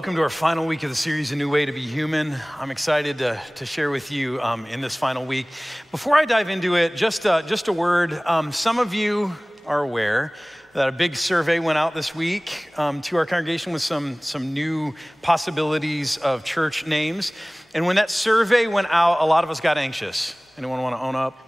Welcome to our final week of the series, A New Way to Be Human. I'm excited to, to share with you um, in this final week. Before I dive into it, just, uh, just a word. Um, some of you are aware that a big survey went out this week um, to our congregation with some, some new possibilities of church names. And when that survey went out, a lot of us got anxious. Anyone want to own up?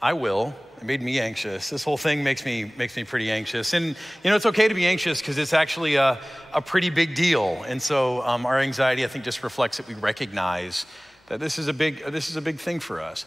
I will. It made me anxious. This whole thing makes me, makes me pretty anxious. And, you know, it's okay to be anxious because it's actually a, a pretty big deal. And so um, our anxiety, I think, just reflects that we recognize that this is a big, this is a big thing for us.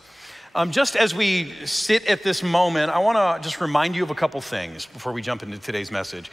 Um, just as we sit at this moment, I want to just remind you of a couple things before we jump into today's message.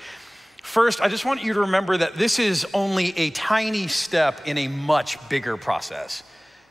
First, I just want you to remember that this is only a tiny step in a much bigger process.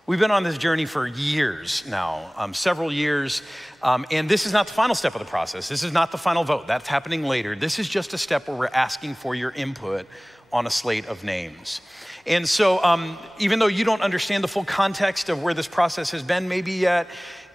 We've been on this journey for years now, um, several years, um, and this is not the final step of the process. This is not the final vote. That's happening later. This is just a step where we're asking for your input on a slate of names. And so, um, even though you don't understand the full context of where this process has been, maybe yet,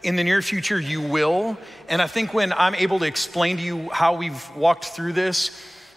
in the near future you will. And I think when I'm able to explain to you how we've walked through this,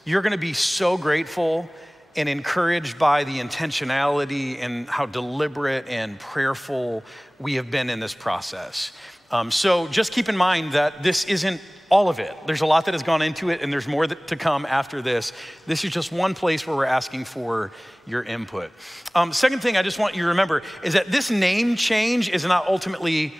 you're gonna be so grateful and encouraged by the intentionality and how deliberate and prayerful we have been in this process. Um, so just keep in mind that this isn't all of it. There's a lot that has gone into it, and there's more to come after this. This is just one place where we're asking for your input. Um, second thing I just want you to remember is that this name change is not ultimately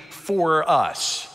for us.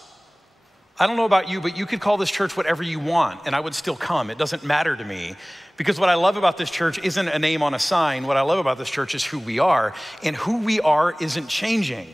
I don't know about you, but you could call this church whatever you want, and I would still come. It doesn't matter to me. Because what I love about this church isn't a name on a sign. What I love about this church is who we are, and who we are isn't changing.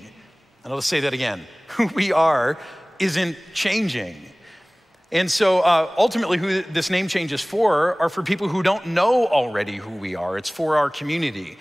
And I'll say that again who we are isn't changing. And so uh, ultimately, who this name change is for are for people who don't know already who we are, it's for our community.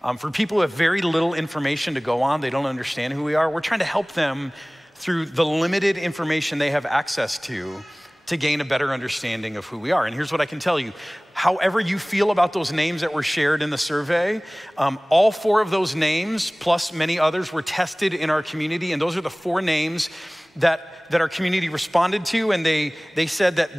Um, for people who have very little information to go on, they don't understand who we are, we're trying to help them through the limited information they have access to to gain a better understanding of who we are. And here's what I can tell you however you feel about those names that were shared in the survey, um, all four of those names, plus many others, were tested in our community. And those are the four names that, that our community responded to. And they, they said that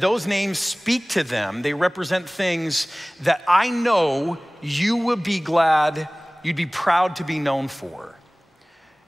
those names speak to them, they represent things that I know you would be glad, you'd be proud to be known for.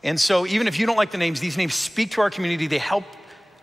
And so, even if you don't like the names, these names speak to our community. They help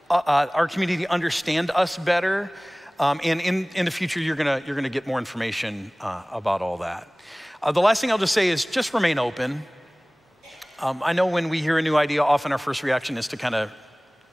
uh, uh, our community understand us better. Um, and in, in the future, you're gonna, you're gonna get more information uh, about all that. Uh, the last thing I'll just say is just remain open. Um, I know when we hear a new idea, often our first reaction is to kind of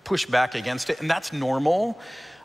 push back against it, and that's normal.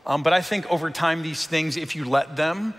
Um, but I think over time, these things, if you let them,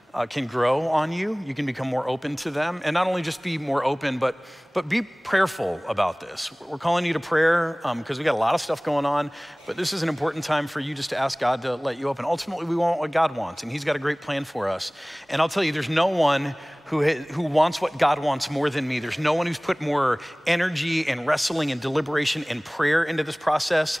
uh, can grow on you. You can become more open to them. And not only just be more open, but, but be prayerful about this. We're calling you to prayer because um, we got a lot of stuff going on, but this is an important time for you just to ask God to let you open. Ultimately, we want what God wants, and He's got a great plan for us. And I'll tell you, there's no one who, who wants what God wants more than me. There's no one who's put more energy and wrestling and deliberation and prayer into this process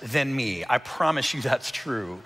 than me. I promise you that's true.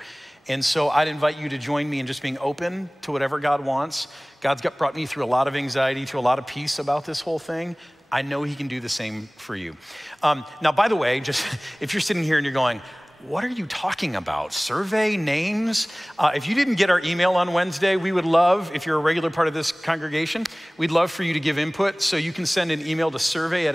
And so I'd invite you to join me in just being open to whatever God wants. God's got, brought me through a lot of anxiety, to a lot of peace about this whole thing. I know He can do the same for you. Um, now, by the way, just if you're sitting here and you're going, what are you talking about? Survey names? Uh, if you didn't get our email on Wednesday, we would love, if you're a regular part of this congregation, we'd love for you to give input. So you can send an email to survey at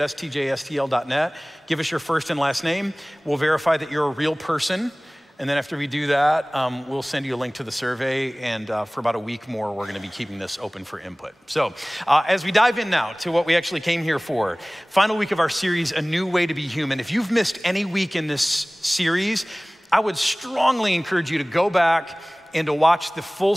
stjstl.net. Give us your first and last name. We'll verify that you're a real person and then after we do that, um, we'll send you a link to the survey. And uh, for about a week more, we're going to be keeping this open for input. So uh, as we dive in now to what we actually came here for, final week of our series, A New Way to Be Human. If you've missed any week in this series, I would strongly encourage you to go back and to watch the full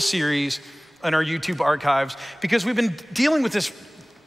series on our YouTube archives because we've been dealing with this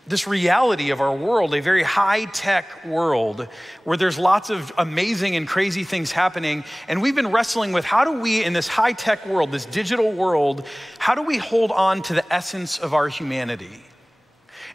this reality of our world, a very high tech world where there's lots of amazing and crazy things happening. And we've been wrestling with how do we, in this high tech world, this digital world, how do we hold on to the essence of our humanity?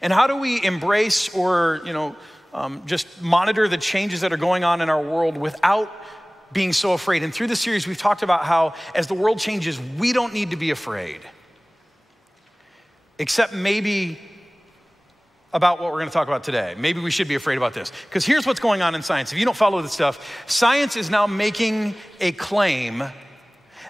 And how do we embrace or, you know, um, just monitor the changes that are going on in our world without being so afraid? And through the series, we've talked about how as the world changes, we don't need to be afraid. Except maybe about what we're going to talk about today. Maybe we should be afraid about this. Because here's what's going on in science. If you don't follow this stuff, science is now making a claim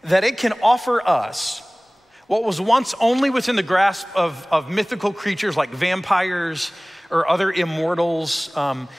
that it can offer us What was once only within the grasp of, of mythical creatures like vampires or other immortals, um,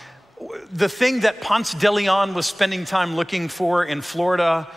the thing that Ponce de Leon was spending time looking for in Florida,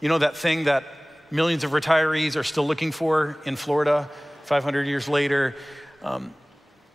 you know, that thing that millions of retirees are still looking for in Florida 500 years later. Um,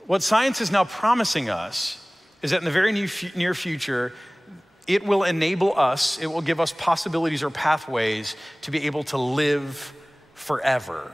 what science is now promising us is that in the very near future, it will enable us, it will give us possibilities or pathways to be able to live forever.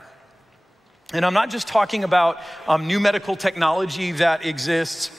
And I'm not just talking about um, new medical technology that exists.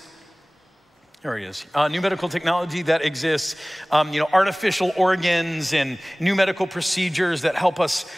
There he is. Uh, new medical technology that exists, um, you know, artificial organs and new medical procedures that help us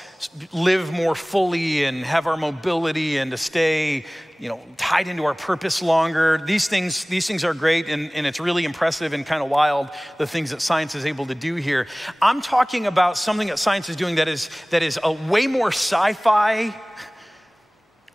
live more fully and have our mobility and to stay, you know, tied into our purpose longer. These things, these things are great and, and it's really impressive and kind of wild, the things that science is able to do here. I'm talking about something that science is doing that is, that is a way more sci-fi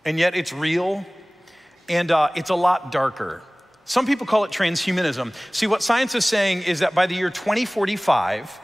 and yet it's real and uh, it's a lot darker. Some people call it transhumanism. See, what science is saying is that by the year 2045,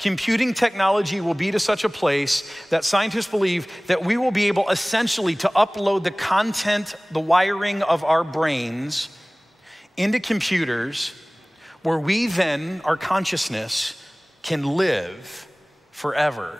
computing technology will be to such a place that scientists believe that we will be able essentially to upload the content, the wiring of our brains into computers where we then, our consciousness, can live forever.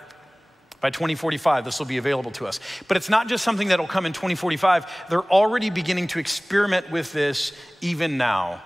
By 2045, this will be available to us. But it's not just something that'll come in 2045. They're already beginning to experiment with this even now.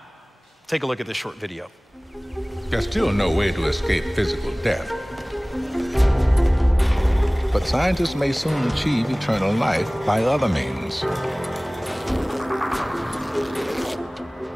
Take a look at this short video. There's still no way to escape physical death. But scientists may soon achieve eternal life by other means.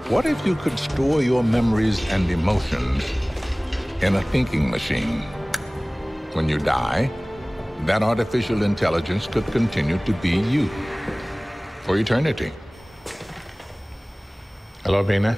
What if you could store your memories and emotions in a thinking machine? When you die, that artificial intelligence could continue to be you for eternity. Hello, Bina.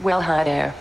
Well, hi there.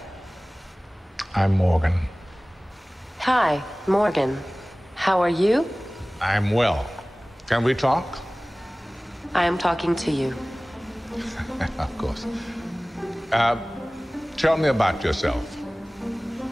I'm Morgan. Hi, Morgan. How are you? I'm well. Can we talk? I am talking to you. of course. Uh, tell me about yourself.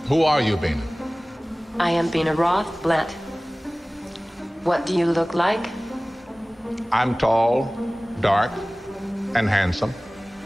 Who are you, Bina? I am Bina Rothblatt. What do you look like? I'm tall, dark, and handsome.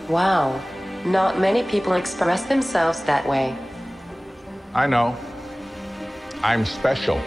Wow. Not many people express themselves that way. I know. I'm special.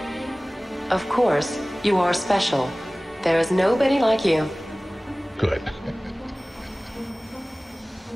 Of course, you are special. There is nobody like you. Good.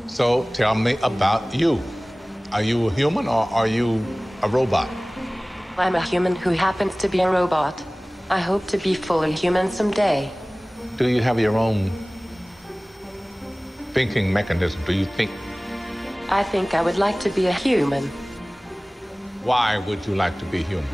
so tell me about you. Are you a human or are you a robot? I'm a human who happens to be a robot. I hope to be fully human someday. Do you have your own thinking mechanism? Do you think? I think I would like to be a human. Why would you like to be human?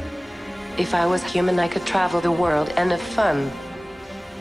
If I was human, I could travel the world and have fun.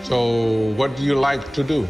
So, what do you like to do?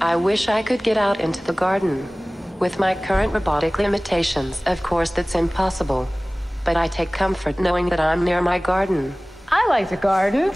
I wish I could get out into the garden. With my current robotic limitations, of course, that's impossible. But I take comfort knowing that I'm near my garden. I like the garden.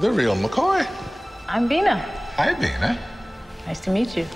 The real McCoy. I'm Bina. Hi, Bina. Nice to meet you.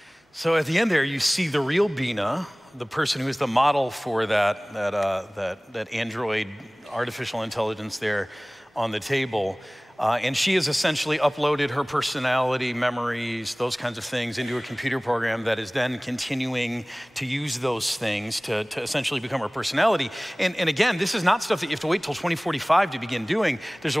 So at the end there, you see the real Bina, the person who is the model for that, that, uh, that, that Android artificial intelligence there on the table. Uh, and she has essentially uploaded her personality, memories, those kinds of things into a computer program that is then continuing to use those things to, to essentially become her personality. And, and again, this is not stuff that you have to wait till 2045 to begin doing. There's a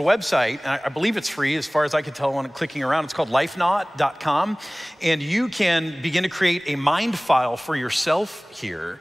website, I, I believe it's free as far as I could tell when clicking around. It's called lifenaut.com. And you can begin to create a mind file for yourself here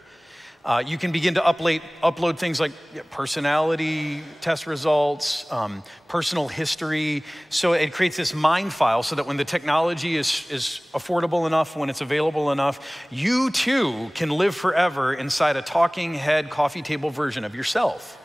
uh, you can begin to upload, upload things like personality test results, um, personal history. So it creates this mind file so that when the technology is, is affordable enough, when it's available enough, you too can live forever inside a talking head coffee table version of yourself.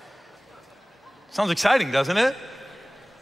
Sounds exciting, doesn't it?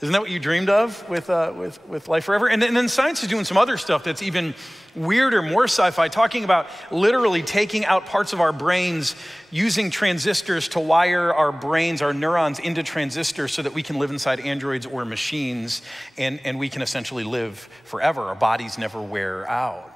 Isn't that what you dreamed of with, uh, with, with Life Forever? And, and then science is doing some other stuff that's even weirder, more sci fi, talking about literally taking out parts of our brains, using transistors to wire our brains, our neurons into transistors so that we can live inside androids or machines and, and we can essentially live forever. Our bodies never wear out.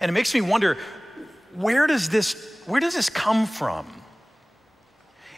And it makes me wonder where does this, where does this come from?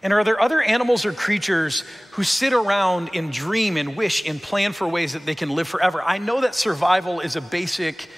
And are there other animals or creatures who sit around and dream and wish and plan for ways that they can live forever? I know that survival is a basic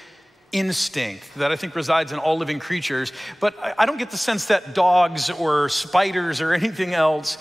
instinct that I think resides in all living creatures, but I don't get the sense that dogs or spiders or anything else,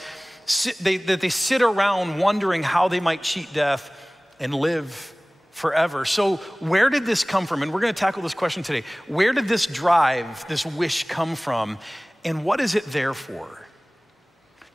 they, that they sit around wondering how they might cheat death and live forever. So, where did this come from? And we're going to tackle this question today. Where did this drive, this wish come from, and what is it there for?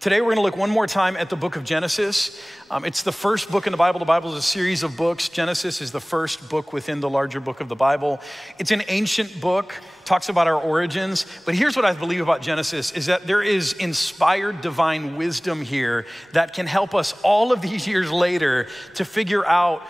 Today, we're going to look one more time at the book of Genesis. Um, it's the first book in the Bible. The Bible is a series of books. Genesis is the first book within the larger book of the Bible. It's an ancient book, talks about our origins. But here's what I believe about Genesis is that there is inspired divine wisdom here that can help us all of these years later to figure out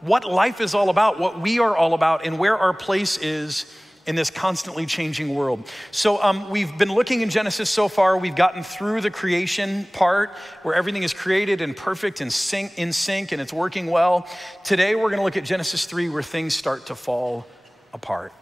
what life is all about, what we are all about, and where our place is in this constantly changing world. So, um, we've been looking in Genesis so far. We've gotten through the creation part where everything is created and perfect and sync, in sync and it's working well. Today, we're going to look at Genesis 3 where things start to fall apart.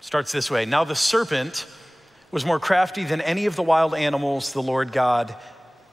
Starts this way Now, the serpent was more crafty than any of the wild animals the Lord God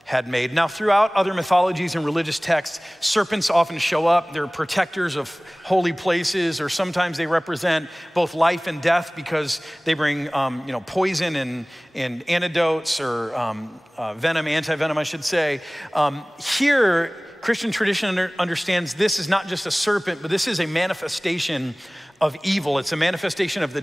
had made. Now, throughout other mythologies and religious texts, serpents often show up. They're protectors of holy places, or sometimes they represent both life and death because they bring, um, you know, poison and, and antidotes or um, uh, venom, anti-venom, I should say. Um, here, Christian tradition under, understands this is not just a serpent, but this is a manifestation of evil. It's a manifestation of the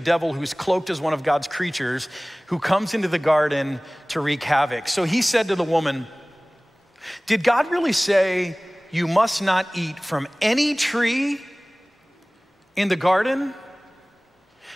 devil who's cloaked as one of God's creatures who comes into the garden to wreak havoc. So he said to the woman, Did God really say you must not eat from any tree in the garden?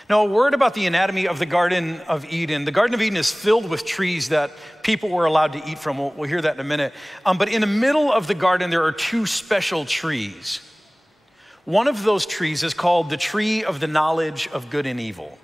Now, a word about the anatomy of the Garden of Eden. The Garden of Eden is filled with trees that people were allowed to eat from. We'll, we'll hear that in a minute. Um, but in the middle of the garden, there are two special trees. One of those trees is called the tree of the knowledge of good and evil.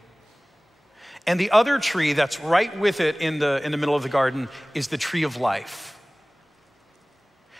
And the other tree that's right with it in the, in the middle of the garden is the tree of life.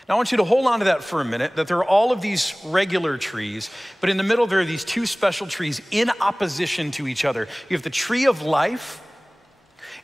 Now, I want you to hold on to that for a minute that there are all of these regular trees, but in the middle, there are these two special trees in opposition to each other. You have the tree of life,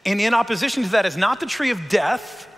and in opposition to that is not the tree of death.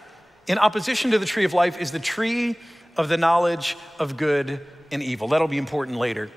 In opposition to the tree of life is the tree of the knowledge of good and evil. That'll be important later.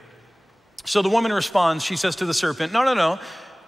So the woman responds, she says to the serpent, No, no, no.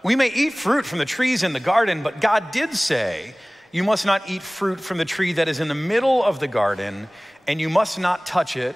We may eat fruit from the trees in the garden, but God did say, You must not eat fruit from the tree that is in the middle of the garden, and you must not touch it,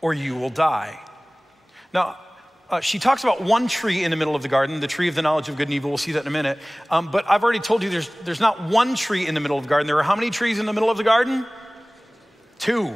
or you will die. Now, uh, she talks about one tree in the middle of the garden, the tree of the knowledge of good and evil. We'll see that in a minute. Um, but I've already told you there's, there's not one tree in the middle of the garden. There are how many trees in the middle of the garden? Two.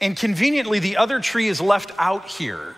And conveniently, the other tree is left out here.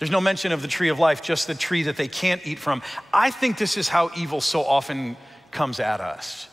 There's no mention of the tree of life, just the tree that they can't eat from. I think this is how evil so often comes at us.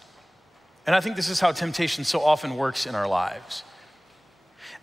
And I think this is how temptation so often works in our lives.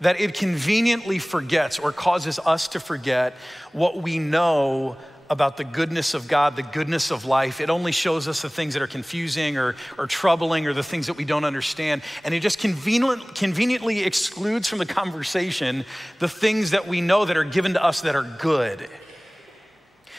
That it conveniently forgets or causes us to forget what we know about the goodness of God, the goodness of life. It only shows us the things that are confusing or, or troubling or the things that we don't understand. And it just convenient, conveniently excludes from the conversation the things that we know that are given to us that are good.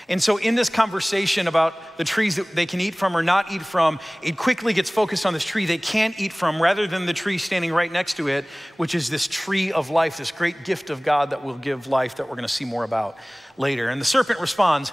And so, in this conversation about the trees that they can eat from or not eat from, it quickly gets focused on this tree they can't eat from rather than the tree standing right next to it, which is this tree of life, this great gift of God that will give life that we're going to see more about later. And the serpent responds,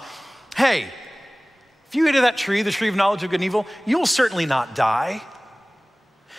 Hey, if you eat of that tree, the tree of knowledge of good and evil, you will certainly not die.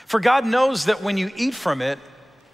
For God knows that when you eat from it,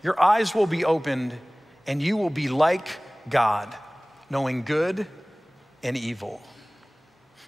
your eyes will be opened and you will be like God, knowing good and evil.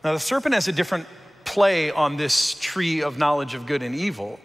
Now, the serpent has a different play on this tree of knowledge of good and evil.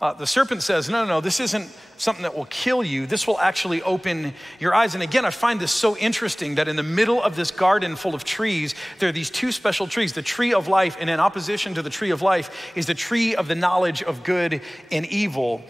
Uh, the serpent says, No, no, no, this isn't something that will kill you. This will actually open your eyes. And again, I find this so interesting that in the middle of this garden full of trees, there are these two special trees the tree of life, and in opposition to the tree of life is the tree of the knowledge of good and evil.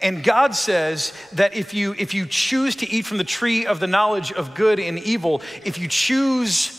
And God says that if you, if you choose to eat from the tree of the knowledge of good and evil, if you choose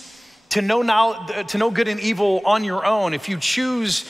to know, now, to know good and evil on your own, if you choose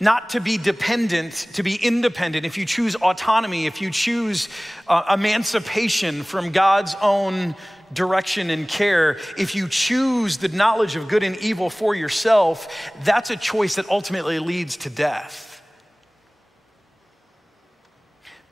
not to be dependent, to be independent, if you choose autonomy, if you choose uh, emancipation from God's own direction and care. If you choose the knowledge of good and evil for yourself, that's a choice that ultimately leads to death.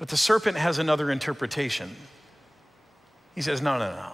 But the serpent has another interpretation. He says, No, no, no.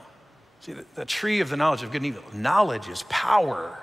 See, the, the tree of the knowledge of good and evil, knowledge is power.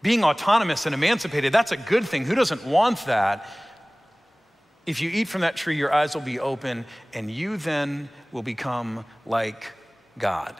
Being autonomous and emancipated, that's a good thing. Who doesn't want that? If you eat from that tree, your eyes will be open, and you then will become like God.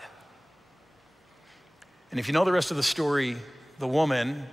And if you know the rest of the story, the woman,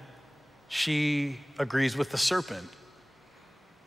she agrees with the serpent.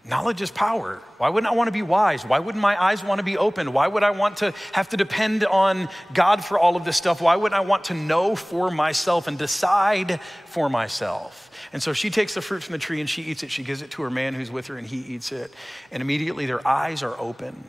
Knowledge is power. Why wouldn't I want to be wise? Why wouldn't my eyes want to be open? Why would I want to have to depend on God for all of this stuff? Why wouldn't I want to know for myself and decide for myself? And so she takes the fruit from the tree and she eats it. She gives it to her man who's with her and he eats it. And immediately their eyes are open.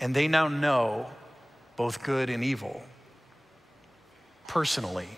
And they now know both good and evil personally.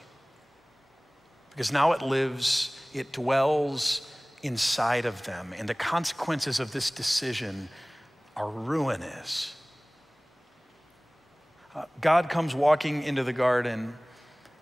Because now it lives, it dwells inside of them, and the consequences of this decision are ruinous. Uh, God comes walking into the garden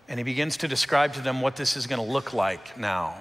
and he begins to describe to them what this is going to look like now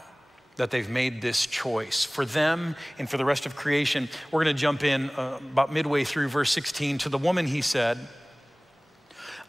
that they've made this choice. For them and for the rest of creation, we're going to jump in uh, about midway through verse 16. To the woman, he said,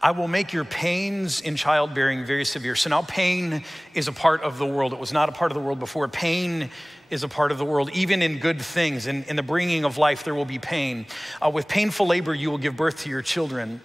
I will make your pains in childbearing very severe. So now pain is a part of the world. It was not a part of the world before. Pain is a part of the world. Even in good things, in, in the bringing of life, there will be pain. Uh, with painful labor, you will give birth to your children.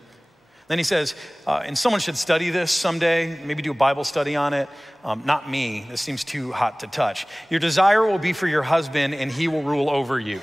Then he says, uh, and someone should study this someday, maybe do a Bible study on it. Um, not me, this seems too hot to touch. Your desire will be for your husband, and he will rule over you.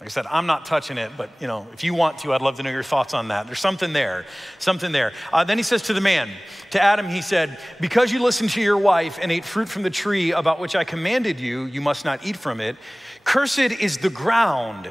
Like I said, I'm not touching it, but you know, if you want to, I'd love to know your thoughts on that. There's something there, something there. Uh, then he says to the man, to Adam, he said, Because you listened to your wife and ate fruit from the tree about which I commanded you, you must not eat from it. Cursed is the ground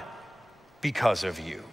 because of you.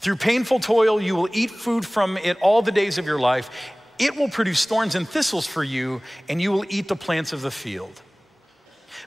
Through painful toil, you will eat food from it all the days of your life. It will produce thorns and thistles for you, and you will eat the plants of the field.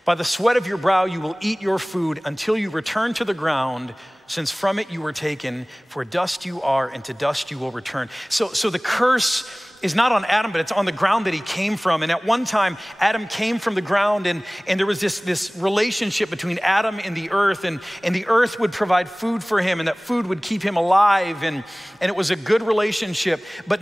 By the sweat of your brow you will eat your food until you return to the ground, since from it you were taken, for dust you are, and to dust you will return. So, so the curse is not on Adam, but it's on the ground that he came from. And at one time, Adam came from the ground, and, and there was this, this relationship between Adam and the earth, and, and the earth would provide food for him, and that food would keep him alive, and, and it was a good relationship. But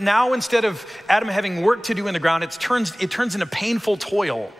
now, instead of Adam having work to do in the ground, it turns, it turns into painful toil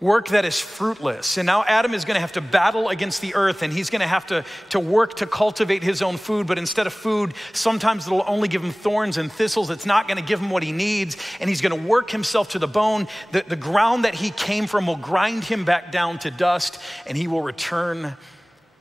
work that is fruitless. And now Adam is going to have to battle against the earth and he's going to have to, to work to cultivate his own food. But instead of food, sometimes it'll only give him thorns and thistles. It's not going to give him what he needs. And he's going to work himself to the bone. The, the ground that he came from will grind him back down to dust and he will return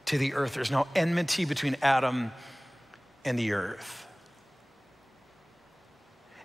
to the earth. There's no enmity between Adam and the earth.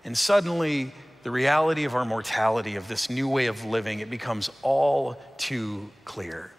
And suddenly, the reality of our mortality, of this new way of living, it becomes all too clear.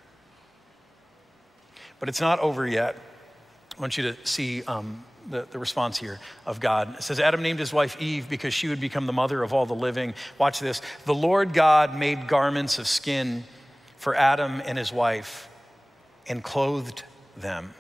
But it's not over yet. I want you to see um, the, the response here of God. It says, Adam named his wife Eve because she would become the mother of all the living. Watch this. The Lord God made garments of skin for Adam and his wife and clothed them.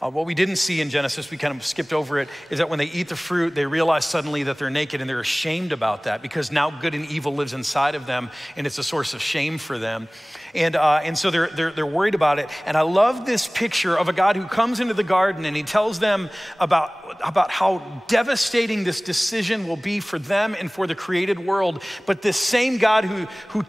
Uh, what we didn't see in Genesis, we kind of skipped over it, is that when they eat the fruit, they realize suddenly that they're naked and they're ashamed about that because now good and evil lives inside of them and it's a source of shame for them. And, uh, and so they're, they're, they're worried about it. And I love this picture of a God who comes into the garden and he tells them about, about how devastating this decision will be for them and for the created world. But this same God who, who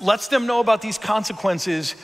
lets them know about these consequences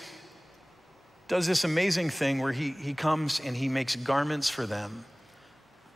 does this amazing thing where he, he comes and he makes garments for them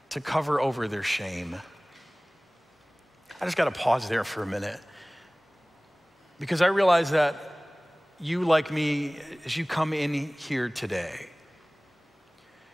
to cover over their shame. I just got to pause there for a minute because I realize that you, like me, as you come in here today,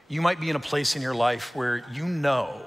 you might be in a place in your life where you know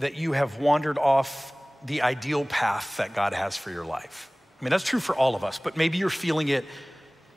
that you have wandered off the ideal path that God has for your life. I mean, that's true for all of us, but maybe you're feeling it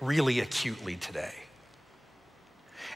really acutely today.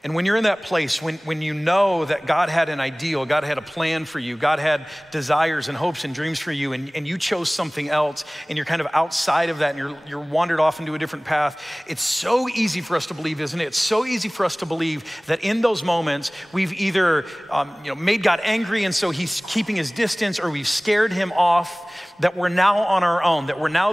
And when you're in that place, when, when you know that God had an ideal, God had a plan for you, God had desires and hopes and dreams for you, and, and you chose something else, and you're kind of outside of that, and you're, you're wandered off into a different path, it's so easy for us to believe, isn't it? It's so easy for us to believe that in those moments, we've either um, you know, made God angry, and so he's keeping his distance, or we've scared him off, that we're now on our own, that we're now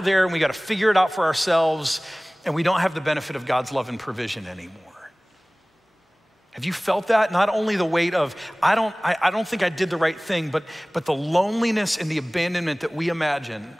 there, and we got to figure it out for ourselves, and we don't have the benefit of God's love and provision anymore. Have you felt that? Not only the weight of, I don't, I, I, don't think I did the right thing, but, but the loneliness and the abandonment that we imagine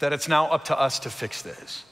that it's now up to us to fix this.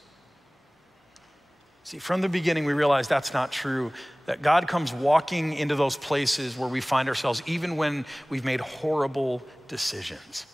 See, from the beginning, we realized that's not true. That God comes walking into those places where we find ourselves, even when we've made horrible decisions.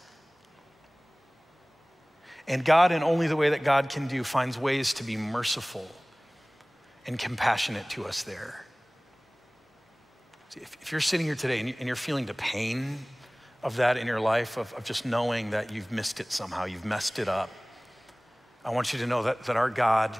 And God, in only the way that God can do, finds ways to be merciful and compassionate to us there. If, if you're sitting here today and you're feeling the pain of that in your life, of, of just knowing that you've missed it somehow, you've messed it up, I want you to know that, that our God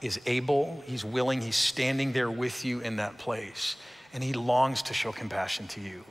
is able, He's willing, He's standing there with you in that place, and He longs to show compassion to you.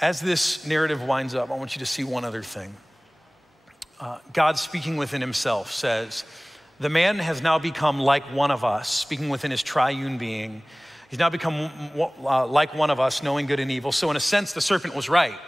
As this narrative winds up, I want you to see one other thing. Uh, God speaking within Himself says, the man has now become like one of us, speaking within his triune being. He's now become uh, like one of us, knowing good and evil. So, in a sense, the serpent was right.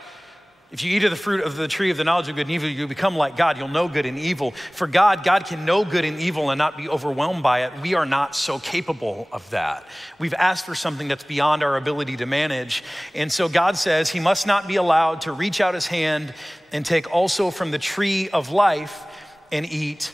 If you eat of the fruit of the tree of the knowledge of good and evil, you become like God. You'll know good and evil. For God, God can know good and evil and not be overwhelmed by it. We are not so capable of that. We've asked for something that's beyond our ability to manage. And so God says he must not be allowed to reach out his hand and take also from the tree of life and eat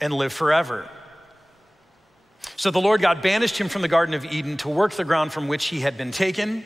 and live forever. So the Lord God banished him from the Garden of Eden to work the ground from which he had been taken.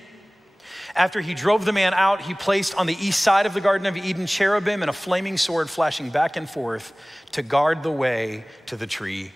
After he drove the man out, he placed on the east side of the Garden of Eden cherubim and a flaming sword flashing back and forth to guard the way to the tree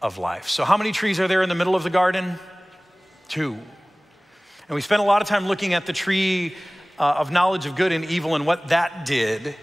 of life. So, how many trees are there in the middle of the garden? Two. And we spent a lot of time looking at the tree uh, of knowledge of good and evil and what that did.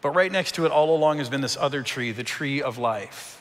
But right next to it, all along, has been this other tree, the tree of life.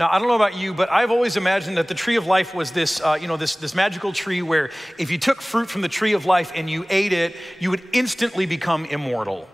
Now, I don't know about you, but I've always imagined that the tree of life was this, uh, you know, this, this magical tree where if you took fruit from the tree of life and you ate it, you would instantly become immortal.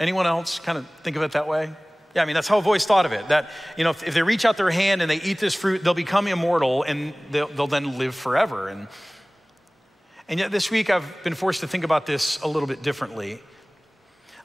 Anyone else kind of think of it that way? Yeah, I mean, that's how I've always thought of it. That, you know, if, if they reach out their hand and they eat this fruit, they'll become immortal and they'll, they'll then live forever. And, and yet this week I've been forced to think about this a little bit differently.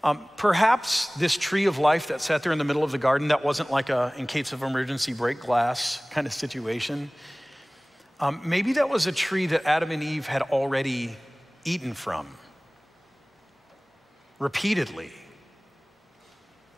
Um, perhaps this tree of life that sat there in the middle of the garden, that wasn't like a, in case of emergency, break glass kind of situation. Um, maybe that was a tree that Adam and Eve had already eaten from repeatedly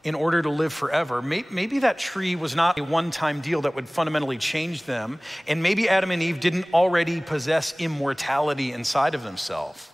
in order to live forever. Maybe that tree was not a one time deal that would fundamentally change them. And maybe Adam and Eve didn't already possess immortality inside of themselves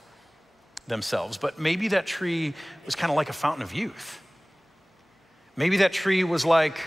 themselves, but maybe that tree was kind of like a fountain of youth. Maybe that tree was like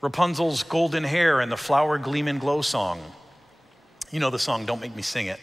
Rapunzel's golden hair and the flower gleam and glow song. You know the song, Don't Make Me Sing It.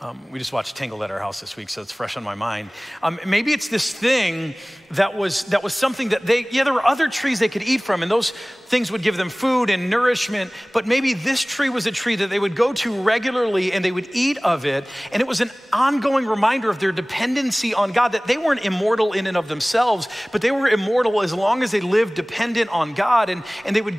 Um, we just watched Tangled at our house this week, so it's fresh on my mind. Um, maybe it's this thing that was, that was something that they, yeah, there were other trees they could eat from, and those things would give them food and nourishment, but maybe this tree was a tree that they would go to regularly and they would eat of it, and it was an ongoing reminder of their dependency on God, that they weren't immortal in and of themselves, but they were immortal as long as they lived dependent on God, and, and they would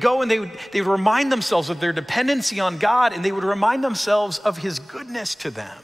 go and they would, they would remind themselves of their dependency on God, and they would remind themselves of His goodness to them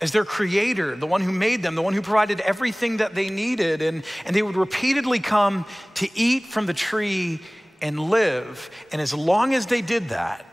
as their creator, the one who made them, the one who provided everything that they needed. And, and they would repeatedly come to eat from the tree and live. And as long as they did that,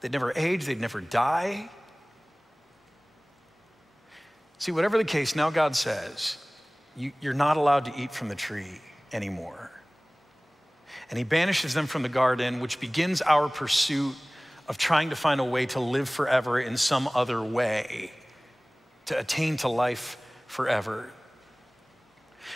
they'd never age, they'd never die. See, whatever the case, now God says, you, you're not allowed to eat from the tree anymore. And He banishes them from the garden, which begins our pursuit of trying to find a way to live forever in some other way to attain to life forever.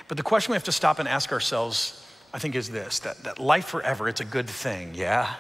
But the question we have to stop and ask ourselves, I think, is this that, that life forever, it's a good thing, yeah?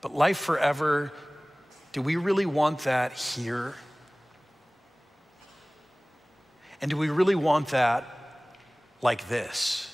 But life forever, do we really want that here? And do we really want that like this?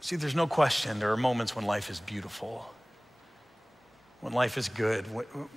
See, there's no question there are moments when life is beautiful when life is good,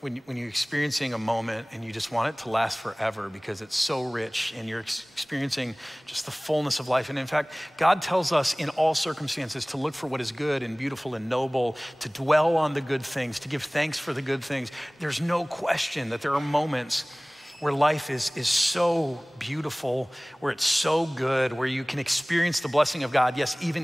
when, when you're experiencing a moment and you just want it to last forever because it's so rich and you're experiencing just the fullness of life. And in fact, God tells us in all circumstances to look for what is good and beautiful and noble, to dwell on the good things, to give thanks for the good things. There's no question that there are moments where life is, is so beautiful, where it's so good, where you can experience the blessing of God, yes, even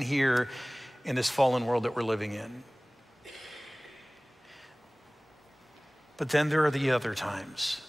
here in this fallen world that we're living in. But then there are the other times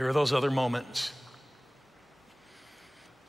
There are those other moments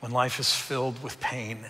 when life is filled with pain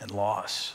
and loss,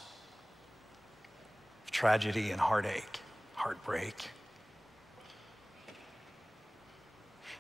tragedy and heartache, heartbreak.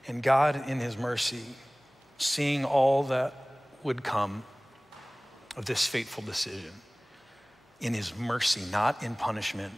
And God, in His mercy, seeing all that would come of this fateful decision, in His mercy, not in punishment,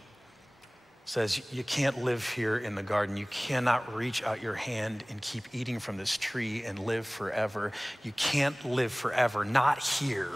says, You can't live here in the garden. You cannot reach out your hand and keep eating from this tree and live forever. You can't live forever. Not here.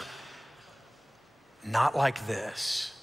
Not like this.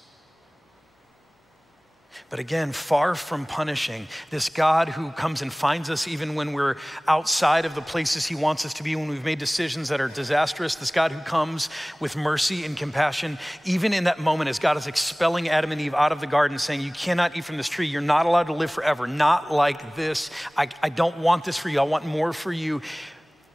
But again, far from punishing, this God who comes and finds us even when we're outside of the places He wants us to be, when we've made decisions that are disastrous, this God who comes with mercy and compassion, even in that moment as God is expelling Adam and Eve out of the garden, saying, You cannot eat from this tree, you're not allowed to live forever, not like this. I, I don't want this for you, I want more for you.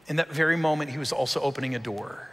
In that very moment, He was also opening a door.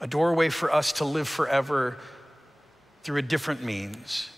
A doorway for us to live forever through a different means.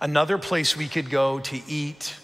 Another place we could go to eat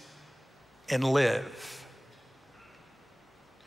and live.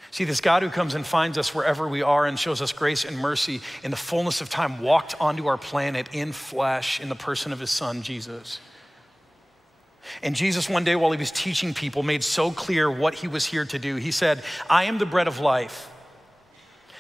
See, this God who comes and finds us wherever we are and shows us grace and mercy in the fullness of time walked onto our planet in flesh in the person of his son, Jesus. And Jesus, one day while he was teaching people, made so clear what he was here to do. He said, I am the bread of life.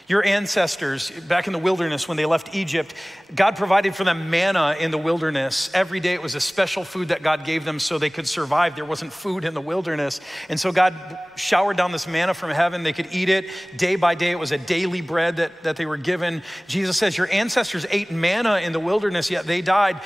Your ancestors, back in the wilderness when they left Egypt, God provided for them manna in the wilderness. Every day it was a special food that God gave them so they could survive. There wasn't food in the wilderness. And so God showered down this manna from heaven. They could eat it day by day. It was a daily bread that, that they were given. Jesus says, Your ancestors ate manna in the wilderness, yet they died.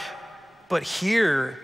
But here,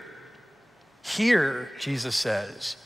here, Jesus says,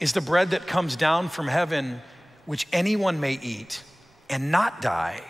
is the bread that comes down from heaven, which anyone may eat and not die.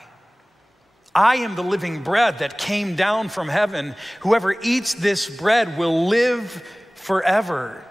I am the living bread that came down from heaven. Whoever eats this bread will live forever.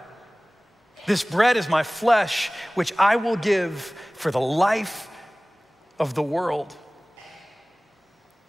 This bread is my flesh, which I will give for the life of the world.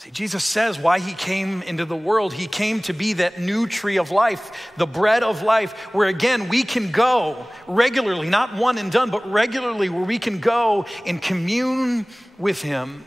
See, Jesus says why he came into the world. He came to be that new tree of life, the bread of life, where again we can go regularly, not one and done, but regularly, where we can go and commune with him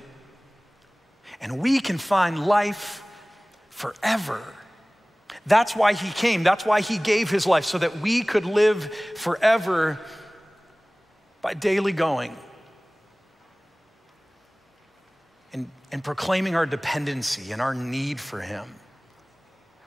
and we can find life forever. That's why he came. That's why he gave his life, so that we could live forever by daily going and, and proclaiming our dependency and our need for Him,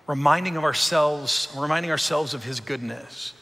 reminding of ourselves, reminding ourselves of His goodness.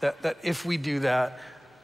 That, that if we do that,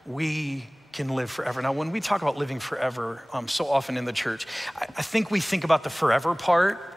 we can live forever. Now, when we talk about living forever, um, so often in the church, I, I think we think about the forever part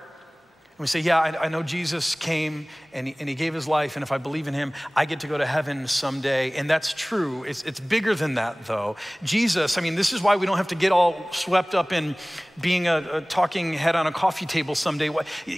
and we say, Yeah, I, I know Jesus came and he, and he, gave his life, and if I believe in him, I get to go to heaven someday. And that's true. It's, it's bigger than that, though. Jesus, I mean, this is why we don't have to get all swept up in being a, a talking head on a coffee table someday.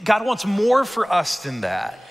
God wants more for us than that.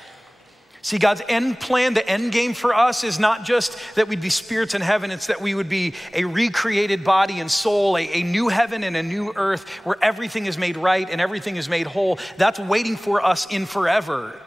See, God's end plan, the end game for us is not just that we'd be spirits in heaven, it's that we would be a recreated body and soul, a, a, new heaven and a new earth where everything is made right and everything is made whole. That's waiting for us in forever.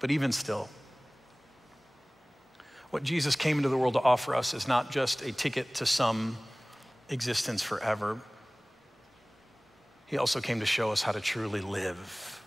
But even still, what Jesus came into the world to offer us is not just a ticket to some existence forever. He also came to show us how to truly live.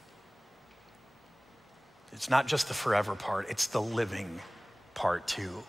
It's not just the forever part, it's the living part too.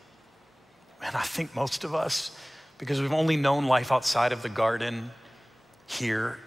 And I think most of us, because we've only known life outside of the garden here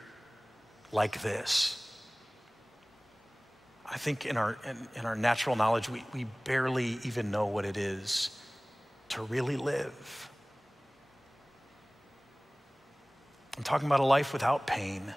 like this, I think in our, in, in our natural knowledge, we, we barely even know what it is to really live. I'm talking about a life without pain,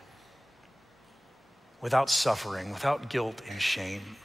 without suffering, without guilt and shame,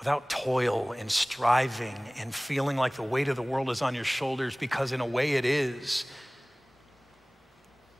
without toil and striving and feeling like the weight of the world is on your shoulders, because in a way it is.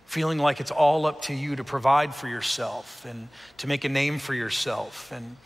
Feeling like it's all up to you to provide for yourself and to make a name for yourself. And,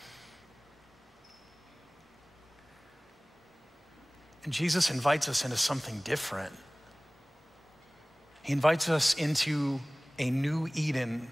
and Jesus invites us into something different. He invites us into a new Eden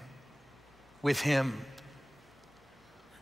with Him,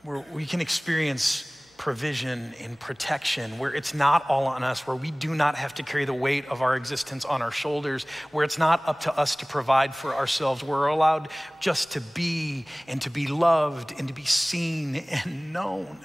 where we can experience provision and protection, where it's not all on us, where we do not have to carry the weight of our existence on our shoulders, where it's not up to us to provide for ourselves. We're allowed just to be and to be loved and to be seen and known.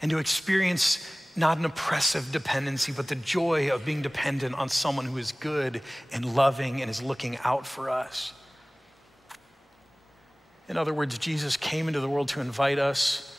And to experience not an oppressive dependency, but the joy of being dependent on someone who is good and loving and is looking out for us. In other words, Jesus came into the world to invite us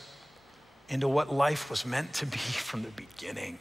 into what life was meant to be from the beginning.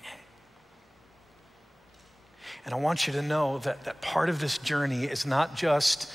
And I want you to know that, that part of this journey is not just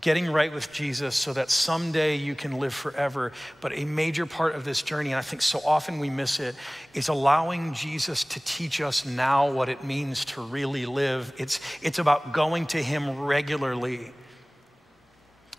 getting right with Jesus so that someday you can live forever. But a major part of this journey, and I think so often we miss it, is allowing Jesus to teach us now what it means to really live. It's, it's about going to Him regularly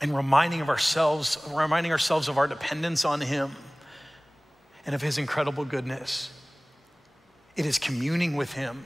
and reminding of ourselves, reminding ourselves of our dependence on Him and of His incredible goodness. It is communing with Him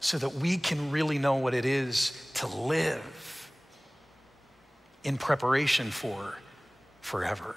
so that we can really know what it is to live in preparation for forever.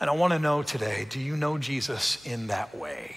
And I want to know today do you know Jesus in that way?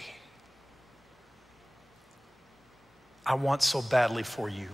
I want so badly for you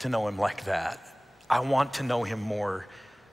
to know him like that. I want to know him more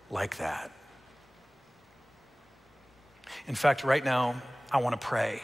like that. In fact, right now, I want to pray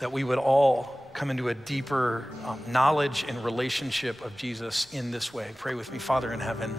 that we would all come into a deeper um, knowledge and relationship of Jesus in this way. Pray with me, Father in heaven.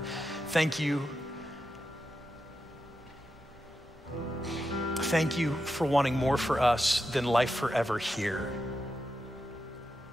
Thank you. Thank you for wanting more for us than life forever here,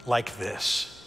like this.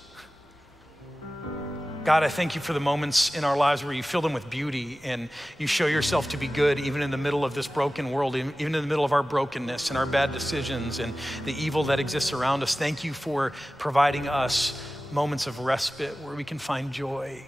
God, I thank you for the moments in our lives where you fill them with beauty and you show yourself to be good even in the middle of this broken world, even in the middle of our brokenness and our bad decisions and the evil that exists around us. Thank you for providing us moments of respite where we can find joy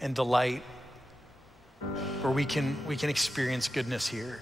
and delight, where we can, we can experience goodness here.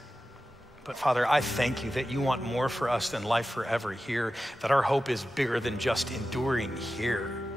But Father, I thank you that you want more for us than life forever here, that our hope is bigger than just enduring here.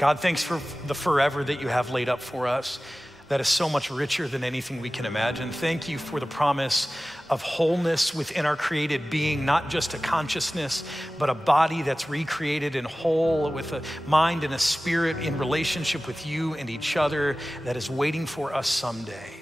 God, thanks for the forever that you have laid up for us that is so much richer than anything we can imagine. Thank you for the promise of wholeness within our created being, not just a consciousness, but a body that's recreated and whole with a mind and a spirit in relationship with you and each other that is waiting for us someday.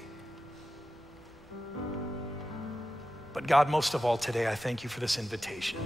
But God, most of all today, I thank you for this invitation.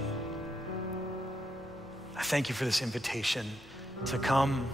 I thank you for this invitation to come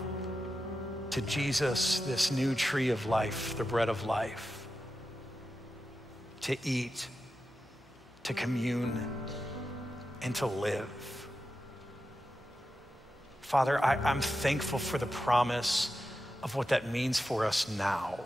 to Jesus, this new tree of life, the bread of life, to eat, to commune, and to live. Father, I, am thankful for the promise of what that means for us now.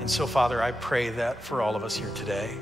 And so, Father, I pray that for all of us here today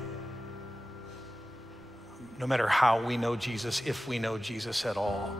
no matter how we know Jesus, if we know Jesus at all.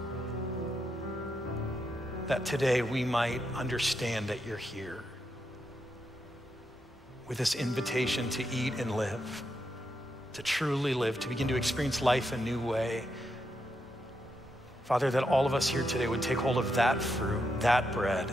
That today we might understand that you're here with this invitation to eat and live, to truly live, to begin to experience life a new way. Father, that all of us here today would take hold of that fruit, that bread,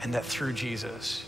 and that through Jesus,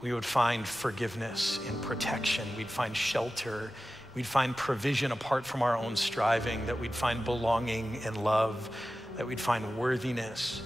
we would find forgiveness and protection. We'd find shelter. We'd find provision apart from our own striving, that we'd find belonging and love, that we'd find worthiness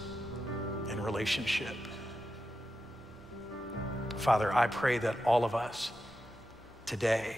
and relationship. Father, I pray that all of us today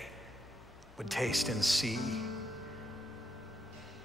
would taste and see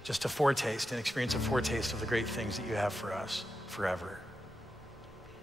just a foretaste and experience a foretaste of the great things that you have for us forever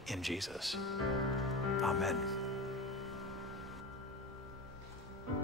in Jesus. Amen.